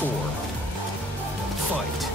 four. Fight.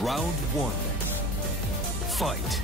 Round one. Fight.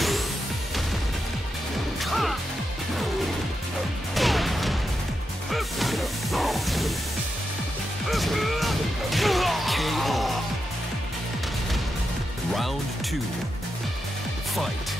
Round two. Fight.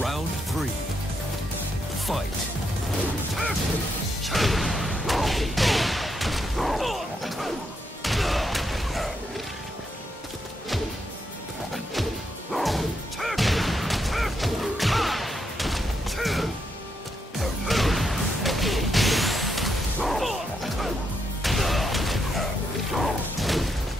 Round three. Fight.